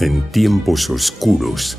En tiempos oscuros,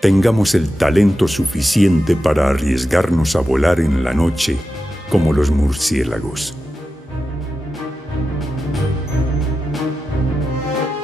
tengamos el talento suficiente para arriesgarnos a volar en la noche como los murciélagos.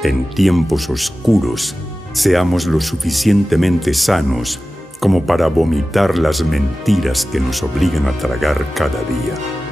En tiempos oscuros, seamos lo suficientemente sanos como para vomitar las mentiras que nos obligan a tragar cada día.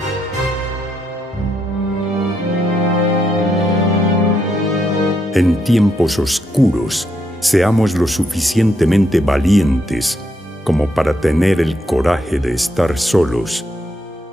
En tiempos oscuros, seamos lo suficientemente valientes como para tener el coraje de estar solos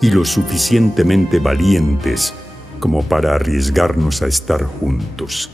y lo suficientemente valientes como para arriesgarnos a estar juntos.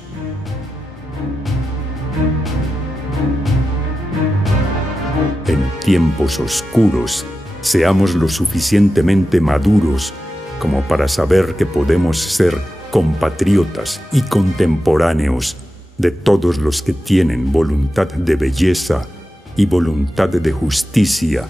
En tiempos oscuros, seamos lo suficientemente maduros como para saber que podemos ser compatriotas y contemporáneos de todos los que tienen voluntad de belleza y voluntad de justicia,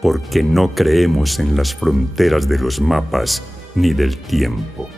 porque no creemos en las fronteras de los mapas ni del tiempo.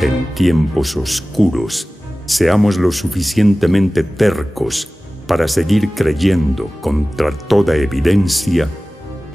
En tiempos oscuros, seamos lo suficientemente tercos para seguir creyendo contra toda evidencia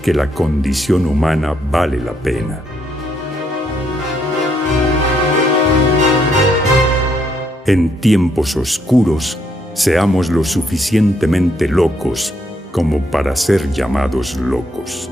que la condición humana vale la pena. En tiempos oscuros, seamos lo suficientemente locos como para ser llamados locos.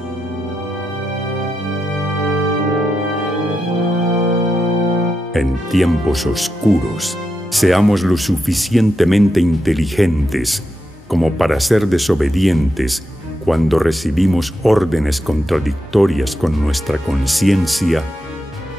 En tiempos oscuros, seamos lo suficientemente inteligentes como para ser desobedientes cuando recibimos órdenes contradictorias con nuestra conciencia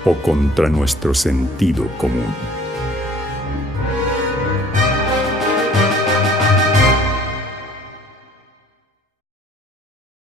o contra nuestro sentido común.